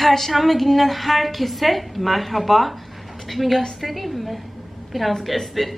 Perşembe gününden herkese merhaba. Tipimi göstereyim mi? Biraz göstereyim.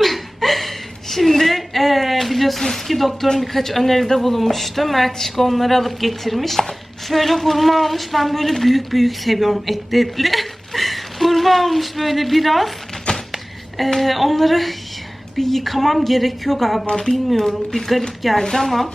Şimdi eee, biliyorsunuz ki doktorun birkaç öneride bulunmuştu. Mert İşko onları alıp getirmiş. Şöyle hurma almış. Ben böyle büyük büyük seviyorum etli etli. hurma almış böyle biraz. Eee, onları bir yıkamam gerekiyor galiba. Bilmiyorum. Bir garip geldi ama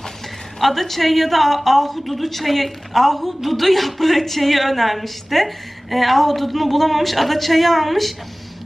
ada çayı ya da ahududu çayı ahududu yaprağı çayı önermişti. Ee, ahududunu bulamamış. Ada çayı almış.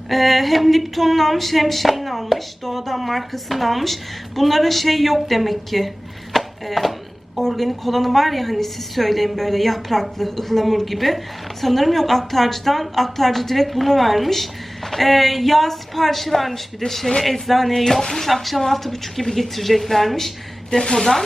Ee, hem Lipton'unu almış hem şeyini almış. Doğadan markasını almış. Bunların şey yok demek ki. Ee, organik olanı var ya hani siz söyleyin böyle yapraklı, ıhlamur gibi. Sanırım yok aktarcıdan. Aktarcı direkt bunu vermiş. Ee, yağ siparişi vermiş bir de şeye eczaneye yokmuş. Akşam 6.30 gibi getireceklermiş depodan.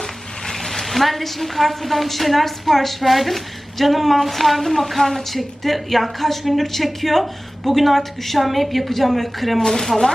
Ben de şimdi Carrefour'dan bir şeyler sipariş verdim. Canım mantarlı makarna çekti. Yani kaç gündür çekiyor. Bugün artık üşenmeyip yapacağım böyle kremalı falan.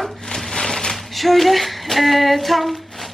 Şöyle eee, tam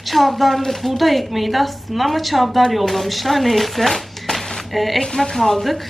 çavdarlı buğday ekmeğiydi aslında ama çavdar yollamışlar. Neyse. Eee, ekmek aldık.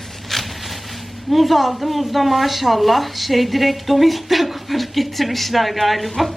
Muz aldım. Muzda maşallah şey direkt Dominik'ten koparıp getirmişler galiba.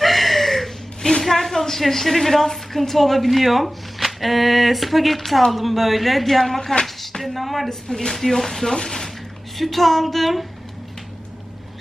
İnternet alışverişleri biraz sıkıntı olabiliyor. Ee, spagetti aldım böyle. Diğer makarna çeşitlerinden var da spagetti yoktu. Süt aldım.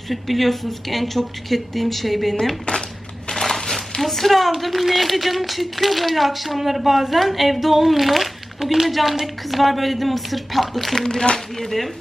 Süt biliyorsunuz ki en çok tükettiğim şey benim. Mısır aldım. Yine evde canım çekiyor böyle akşamları bazen. Evde olmuyor. Bugün de camdaki kız var böyle dedim mısır patlatırım biraz yerim.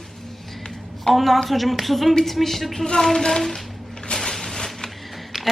Ondan sonra tuzum bitmişti. Tuz aldım.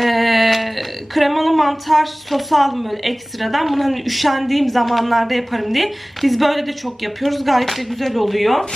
Ee, kremalı mantar sosu aldım böyle ekstradan. Bunu hani üşendiğim zamanlarda yaparım diye. Biz böyle de çok yapıyoruz. Gayet de güzel oluyor.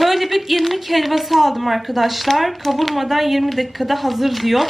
Böyle bir irmik helvası aldım arkadaşlar. Kavurmadan 20 dakikada hazır diyor.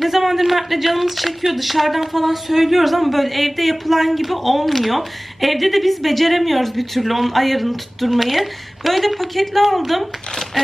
Ne zamandır Mert'le canımız çekiyor dışarıdan falan söylüyoruz ama böyle evde yapılan gibi olmuyor. Evde de biz beceremiyoruz bir türlü onun ayarını tutturmayı. Böyle paketli aldım. Ee,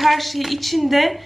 her şey içinde.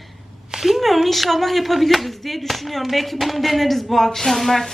Bilmiyorum inşallah yapabiliriz diye düşünüyorum. Belki bunu deneriz bu akşam Mert.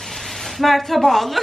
Mert'e bağlı.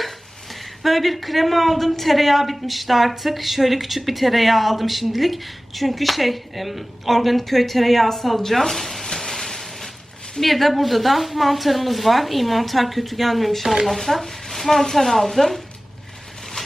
Böyle bir krema aldım. Tereyağı bitmişti artık. Şöyle küçük bir tereyağı aldım şimdilik. Çünkü şey organik köy tereyağısı alacağım. Bir de burada da mantarımız var. İyi mantar kötü gelmemiş Allah'tan. Mantar aldım.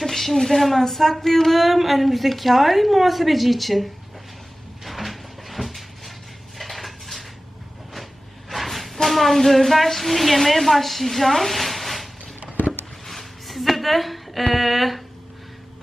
Pişimizi hemen saklayalım. Önümüzdeki ay muhasebeci için. Tamamdır. Ben şimdi yemeğe başlayacağım. Size de eee,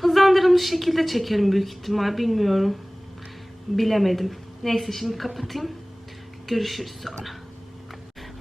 hızlandırılmış şekilde çekerim büyük ihtimal. Bilmiyorum. Bilemedim. Neyse şimdi kapatayım. Görüşürüz sonra.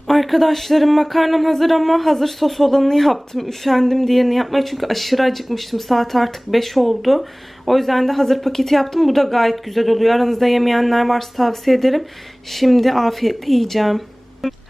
Arkadaşlarım makarnam hazır ama hazır sos olanını yaptım. Üşendim diğerini yapmaya çünkü aşırı acıkmıştım. Saat artık 5 oldu. O yüzden de hazır paketi yaptım. Bu da gayet güzel oluyor. Aranızda yemeyenler varsa tavsiye ederim. Şimdi afiyetle yiyeceğim.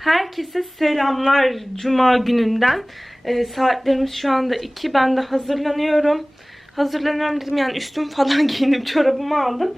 Herkese selamlar Cuma gününden. Ee, saatlerimiz şu anda 2. Ben de hazırlanıyorum. Hazırlanıyorum dedim yani üstüm falan giyindim. Çorabımı aldım.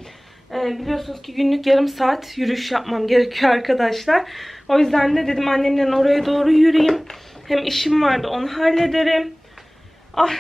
Ee, biliyorsunuz ki günlük yarım saat yürüyüş yapmam gerekiyor arkadaşlar. O yüzden de dedim annemlerin oraya doğru yürüyeyim. Hem işim vardı onu hallederim. Ay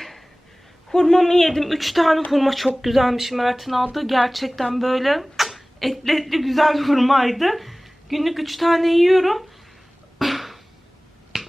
hurmamı yedim. 3 tane hurma çok güzelmiş Mert'in aldığı. Gerçekten böyle etli etli güzel hurmaydı. Günlük 3 tane yiyorum.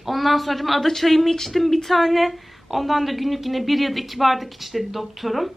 Ondan sonra ada çayımı içtim bir tane. Ondan da günlük yine bir ya da iki bardak iç dedi doktorum.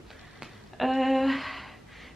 Ee,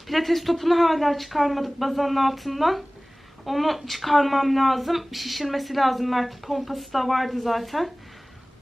pilates topunu hala çıkarmadık bazanın altından. Onu çıkarmam lazım. Şişirmesi lazım Mert. Pompası da vardı zaten.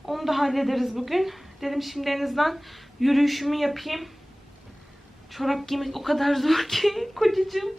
Onu da hallederiz bugün. Dedim şimdi en azından yürüyüşümü yapayım. Çorap giymek o kadar zor ki kocacığım.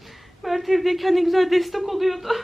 Mert evdeyken ne güzel destek oluyordu.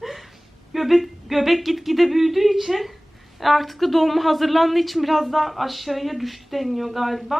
Göbek, göbek gitgide büyüdüğü için artık da doğuma hazırlandığı için biraz daha aşağıya düştü deniyor galiba.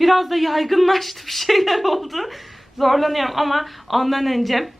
Biraz da yaygınlaştı bir şeyler oldu. Zorlanıyorum ama ondan önce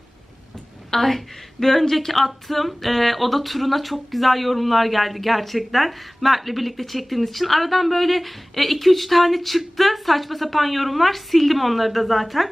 Ay bir önceki attığım e, oda turuna çok güzel yorumlar geldi gerçekten. Mert'le birlikte çektiğimiz için. Aradan böyle 2-3 tane çıktı saçma sapan yorumlar. Sildim onları da zaten.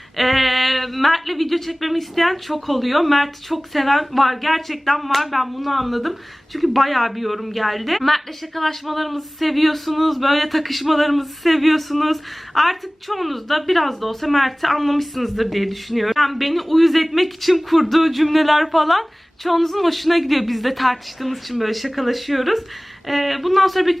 Ee, Mert'le video çekmemi isteyen çok oluyor. Mert'i çok seven var. Gerçekten var. Ben bunu anladım. Çünkü bayağı bir yorum geldi. Mert'le şakalaşmalarımızı seviyorsunuz. Böyle takışmalarımızı seviyorsunuz. Artık çoğunuz da biraz da olsa Mert'i anlamışsınızdır diye düşünüyorum. Yani beni uyuz etmek için kurduğu cümleler falan çoğunuzun hoşuna gidiyor. Biz de tartıştığımız için böyle şakalaşıyoruz. Ee, bundan sonra büyük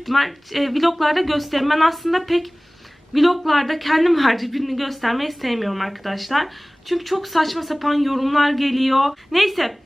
ihtimal e, vloglarda gösteririm. Ben aslında pek vloglarda kendim harici birini göstermeyi sevmiyorum arkadaşlar. Çünkü çok saçma sapan yorumlar geliyor. Neyse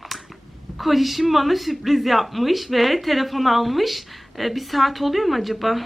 Kocişim bana sürpriz yapmış ve telefon almış. Ee, bir saat oluyor mu acaba?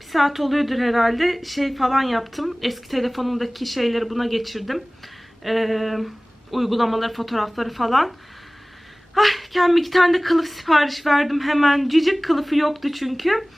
Bir saat oluyordur herhalde. Şey falan yaptım. Eski telefonumdaki şeyleri buna geçirdim. Ee, uygulamaları, fotoğrafları falan. Ay, kendime iki tane de kılıf sipariş verdim hemen. Cicik kılıfı yoktu çünkü.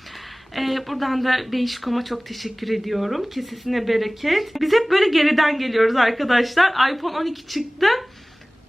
Ee, buradan da Beyşkom'a çok teşekkür ediyorum. Kesesine bereket. Biz hep böyle geriden geliyoruz arkadaşlar. iPhone 12 çıktı.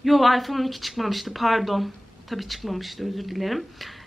Yo iPhone 12 çıkmamıştı pardon. Tabii çıkmamıştı özür dilerim.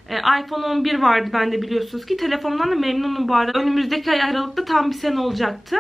Ee, iPhone 11 vardı bende biliyorsunuz ki. Telefonumdan da memnunum bu arada. Önümüzdeki ay Aralık'ta tam bir sene olacaktı.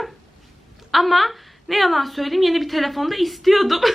Ama ne yalan söyleyeyim yeni bir telefonda istiyordum.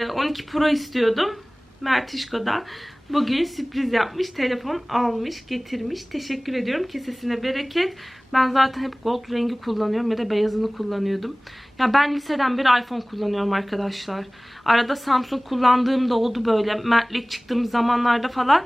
Ee, 12 Pro istiyordum. Mertişko'da. Bugün sürpriz yapmış. Telefon almış, getirmiş. Teşekkür ediyorum. Kesesine bereket. Ben zaten hep gold rengi kullanıyorum ve de beyazını kullanıyordum. Ya ben liseden beri iPhone kullanıyorum arkadaşlar. Arada Samsung kullandığım da oldu böyle. Mertlik çıktığımız zamanlarda falan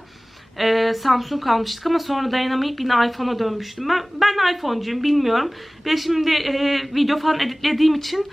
e, Samsung almıştık ama sonra dayanamayıp yine iPhone'a dönmüştüm. Ben ben iPhone'cuyum bilmiyorum. Ve şimdi e, video falan editlediğim için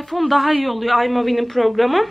iPhone daha iyi oluyor iMovie'nin programı.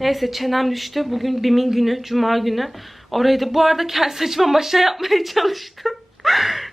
Neyse çenem düştü. Bugün BİM'in günü, cuma günü. Orayı da bu arada kel saçıma maşa yapmaya çalıştım.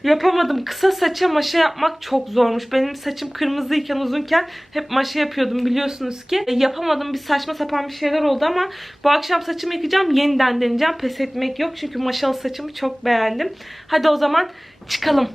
Yapamadım. Kısa saça maşa yapmak çok zormuş. Benim saçım kırmızıyken uzunken hep maşa yapıyordum biliyorsunuz ki. E, yapamadım. Bir saçma sapan bir şeyler oldu ama bu akşam saçımı yıkayacağım. Yeniden deneyeceğim. Pes etmek yok. Çünkü maşalı saçımı çok beğendim. Hadi o zaman çıkalım.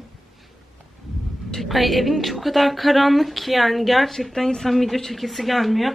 Ay evin çok kadar karanlık ki yani gerçekten insan video çekesi gelmiyor.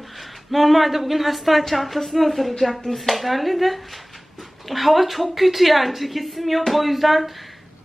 Normalde bugün hastane çantasını hazırlayacaktım sizlerle de hava çok kötü yani çekesim yok o yüzden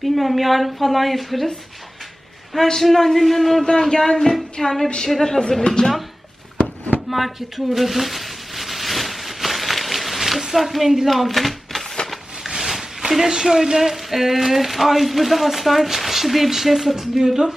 bilmiyorum yarın falan yaparız. Ben şimdi annemden oradan geldim kendime bir şeyler hazırlayacağım. Markete uğradım. Islak mendil aldım. Bir de şöyle e, A101'de hastane çıkışı diye bir şey satılıyordu.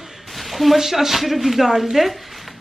Kumaşı aşırı güzeldi.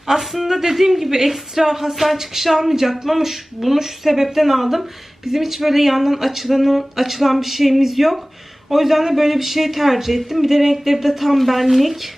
Aslında dediğim gibi ekstra hastane çıkışı almayacaktım ama şu, bunu şu sebepten aldım. Bizim hiç böyle yandan açılan, açılan bir şeyimiz yok. O yüzden de böyle bir şey tercih ettim. Bir de renkleri de tam benlik.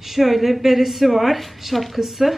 Şöyle beresi var. Şapkası.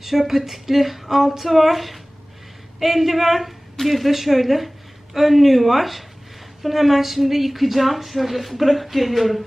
Şöyle patikli altı var. Eldiven. Bir de şöyle önlüğü var. Bunu hemen şimdi yıkayacağım. Şöyle bırakıp geliyorum.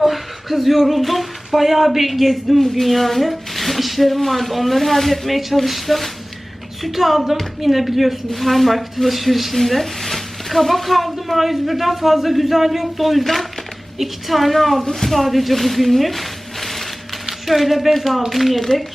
Oh, kız yoruldum. Bayağı bir gezdim bugün yani. İşlerim vardı. Onları halletmeye çalıştım. Süt aldım. Yine biliyorsunuz her market alışverişinde. Kabak aldım A101'den fazla güzel yoktu. O yüzden iki tane aldım sadece bugünlük. Şöyle bez aldım yedek.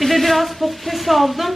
Bir de biraz patates aldım.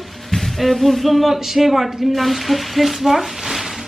Ee, buzluğumda şey var dilimlenmiş patates var.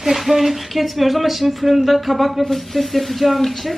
Pek böyle tüketmiyoruz ama şimdi fırında kabak ve patates yapacağım için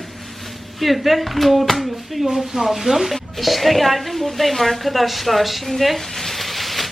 bir de yoğurdum yoktu. Yoğurt aldım. İşte geldim buradayım arkadaşlar. Şimdi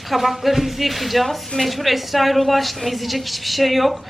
kabaklarımızı yıkayacağız. Mecbur Esra Erol'u açtım. İzleyecek hiçbir şey yok.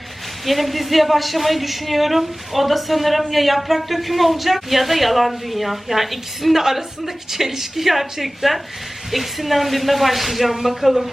Yeni bir diziye başlamayı düşünüyorum. O da sanırım ya yaprak dökümü olacak ya da yalan dünya. Yani ikisinin de arasındaki çelişki gerçekten. İkisinden birine başlayacağım bakalım.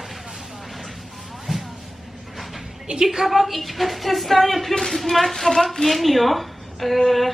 İki kabak, iki patatesten yapıyorum Mert kabak yemiyor. Ee,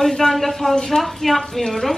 o yüzden de fazla yapmıyorum.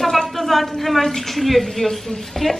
Kabak da zaten hemen küçülüyor biliyorsunuz ki.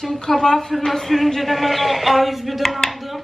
Şimdi kabağı fırına sürünce hemen o A101'den aldığım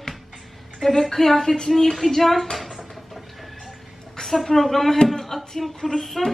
bebek kıyafetini yıkayacağım. Kısa programı hemen atayım kurusun.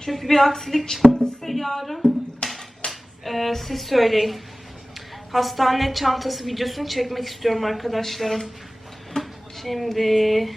Çünkü bir aksilik çıkmazsa yarın ee, siz söyleyin. Hastane çantası videosunu çekmek istiyorum arkadaşlarım. Şimdi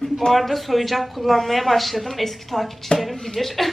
bu arada soyacak kullanmaya başladım. Eski takipçilerim bilir.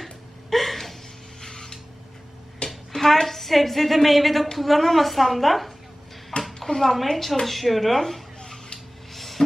Her sebzede meyvede kullanamasam da kullanmaya çalışıyorum.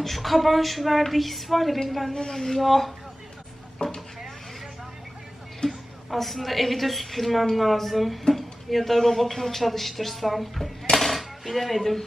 Şu kaban şu verdiği his var ya beni benden alıyor. Aslında evi de süpürmem lazım. Ya da robotumu çalıştırsam. Bilemedim.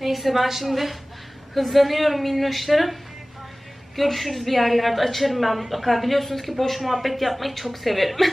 Neyse ben şimdi hızlanıyorum minnoşlarım. Görüşürüz bir yerlerde. Açarım ben mutlaka. Biliyorsunuz ki boş muhabbet yapmayı çok severim.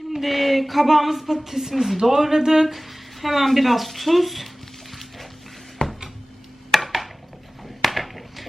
Şimdi kabağımızı patatesimizi doğradık. Hemen biraz tuz.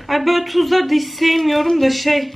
Ay böyle tuzları da hiç sevmiyorum da şey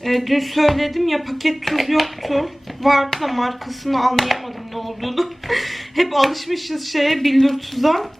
e, dün söyledim ya paket tuz yoktu. Vardı da markasını anlayamadım ne olduğunu. Hep alışmışız şeye billur tuza.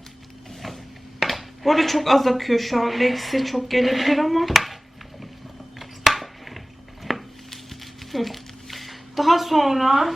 Bu arada çok az akıyor şu an. Belki size çok gelebilir ama. Hı. Daha sonra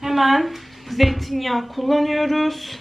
hemen zeytinyağı kullanıyoruz.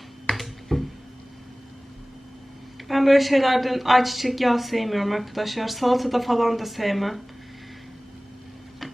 Ben böyle şeylerden ayçiçek yağı sevmiyorum arkadaşlar. Salatada falan da sevmem.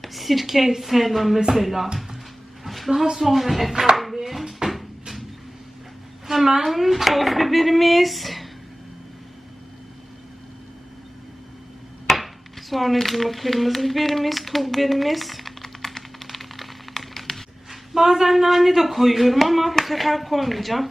Sirke sevmem mesela. Daha sonra efendim hemen toz biberimiz. Sonracıma kırmızı biberimiz, pul biberimiz. Bazen nane de koyuyorum ama bu sefer koymayacağım.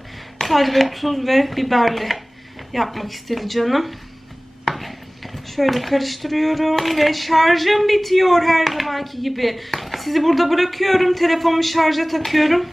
Sadece tuz ve biberle yapmak istedi canım. Şöyle karıştırıyorum ve şarjım bitiyor her zamanki gibi. Sizi burada bırakıyorum. Telefonumu şarja takıyorum.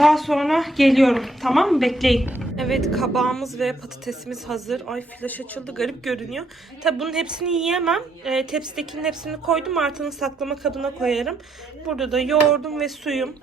Daha sonra geliyorum. Tamam mı? Bekleyin. Evet kabağımız ve patatesimiz hazır. Ay flaş açıldı. Garip görünüyor. Tabi bunun hepsini yiyemem. E, tepsidekinin hepsini koydum. Artanın saklama kabına koyarım. Burada da yoğurdum ve suyum.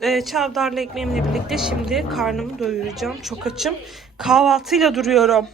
E, çavdarlı ekmeğimle birlikte şimdi karnımı doyuracağım. Çok açım. Kahvaltıyla duruyorum.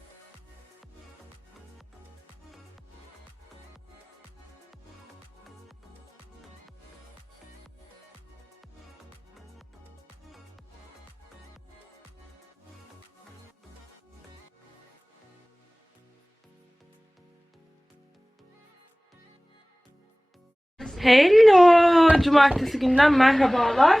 Hello! Cumartesi günden merhabalar.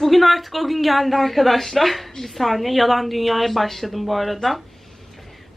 Bugün artık o gün geldi arkadaşlar. Bir saniye yalan dünyaya başladım bu arada.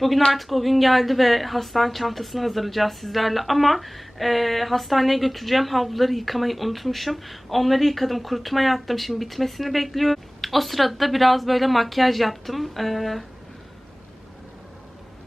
Bugün artık o gün geldi ve hastane çantasını hazırlayacağız sizlerle. Ama e, hastaneye götüreceğim havluları yıkamayı unutmuşum. Onları yıkadım, kurutmaya attım. Şimdi bitmesini bekliyorum. O sırada da biraz böyle makyaj yaptım. E,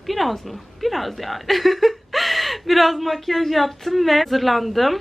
biraz mı? Biraz yani. biraz makyaj yaptım ve hazırlandım.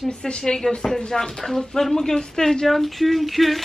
Şimdi size şey göstereceğim. Kılıflarımı göstereceğim çünkü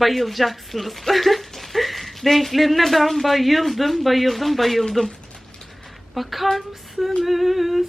bayılacaksınız. Renklerine ben bayıldım, bayıldım, bayıldım. Bakar mısınız?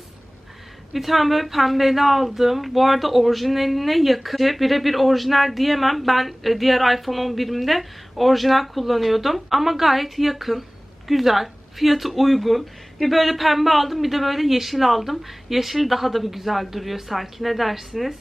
Bir tane böyle pembeli aldım. Bu arada orijinaline yakın. Birebir orijinal diyemem. Ben e, diğer iPhone 11'imde orijinal kullanıyordum. Ama gayet yakın. Güzel. Fiyatı uygun. Bir böyle pembe aldım bir de böyle yeşil aldım. Yeşil daha da bir güzel duruyor sanki. Ne dersiniz?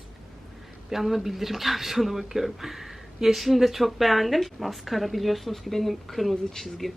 Bir yandan bildirim gelmiş ona bakıyorum. Yeşilini de çok beğendim. Maskara biliyorsunuz ki benim kırmızı çizgim.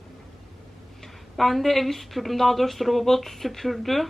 Ben de evi süpürdüm. Daha doğrusu robot süpürdü.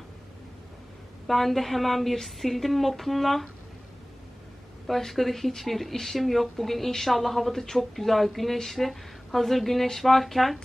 Ben de hemen bir sildim mopumla. Başka da hiçbir işim yok. Bugün inşallah havada çok güzel güneşli. Hazır güneş varken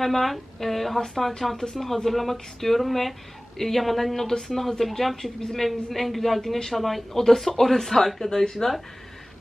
hemen e, hastane çantasını hazırlamak istiyorum ve e, Yaman Ali'nin odasını hazırlayacağım. Çünkü bizim evimizin en güzel güneş alan odası orası arkadaşlar.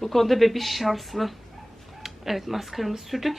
Bu konuda bebiş şanslı. Evet maskaramızı sürdük.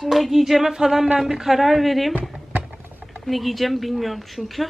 Şimdi ne giyeceğime falan ben bir karar vereyim. Ne giyeceğimi bilmiyorum çünkü.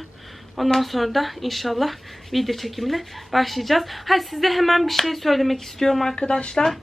Ondan sonra da inşallah video çekimine başlayacağız. Ha size hemen bir şey söylemek istiyorum arkadaşlar.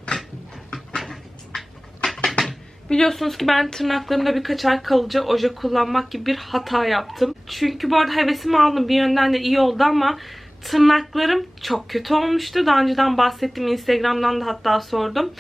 Biliyorsunuz ki ben tırnaklarımda birkaç ay kalıcı oje kullanmak gibi bir hata yaptım. Çünkü bu arada hevesimi aldım. Bir yönden de iyi oldu ama tırnaklarım çok kötü olmuştu. Daha önceden bahsettim. Instagram'dan da hatta sordum.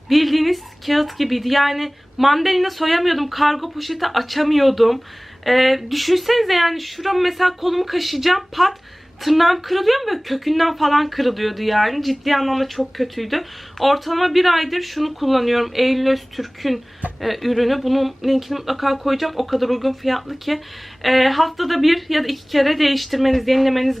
Bildiğiniz kağıt gibiydi. Yani mandalina soyamıyordum. Kargo poşeti açamıyordum. Ee, düşünsenize yani şuram mesela kolumu kaşıyacağım pat tırnağım kırılıyor mu böyle kökünden falan kırılıyordu yani. Ciddi anlamda çok kötüydü. Ortalama bir aydır şunu kullanıyorum. Eylül Öztürk'ün e, ürünü. Bunun linkini mutlaka koyacağım. O kadar uygun fiyatlı ki. E, haftada bir ya da iki kere değiştirmeniz, yenilemeniz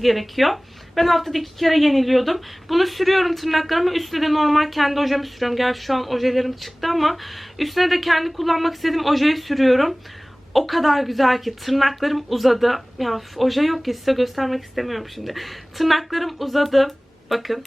gerekiyor. Ben haftada iki kere yeniliyordum. Bunu sürüyorum tırnaklarıma. Üstüne de normal kendi ojemi sürüyorum. Gerçi şu an ojelerim çıktı ama üstüne de kendi kullanmak istediğim ojeyi sürüyorum. O kadar güzel ki tırnaklarım uzadı. Ya oje yok ki size göstermek istemiyorum şimdi. Tırnaklarım uzadı. Bakın.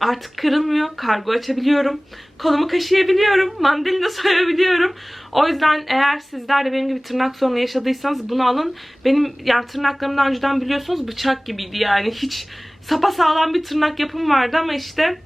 Artık kırılmıyor. Kargo açabiliyorum. Kolumu kaşıyabiliyorum. Mandalina soyabiliyorum. O yüzden eğer sizler de benim gibi tırnak sorunu yaşadıysanız bunu alın. Benim yani tırnaklarım daha önceden biliyorsunuz bıçak gibiydi yani. Hiç sapasağlam bir tırnak yapım vardı ama işte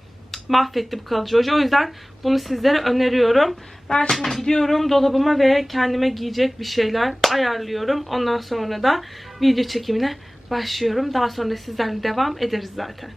mahvetti bu kalıcı oje. O yüzden bunu sizlere öneriyorum. Ben şimdi gidiyorum dolabıma ve kendime giyecek bir şeyler ayarlıyorum. Ondan sonra da video çekimine başlıyorum. Daha sonra sizlerle devam ederiz zaten.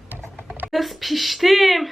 Kız piştim.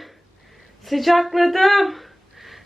Sıcakladım.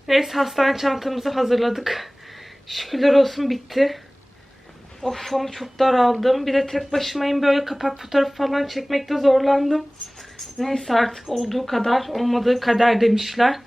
Neyse hastane çantamızı hazırladık. Şükürler olsun bitti. Of ama çok daraldım. Bir de tek başımayım böyle kapak fotoğrafı falan çekmekte zorlandım. Neyse artık olduğu kadar olmadığı kader demişler.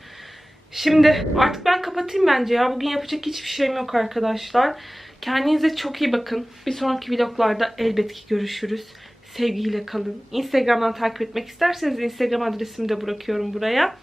Şimdi artık ben kapatayım bence ya. Bugün yapacak hiçbir şeyim yok arkadaşlar. Kendinize çok iyi bakın. Bir sonraki vloglarda elbet ki görüşürüz. Sevgiyle kalın. Instagram'dan takip etmek isterseniz Instagram adresimi de bırakıyorum buraya.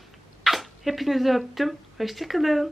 Hepinizi öptüm. Hoşçakalın.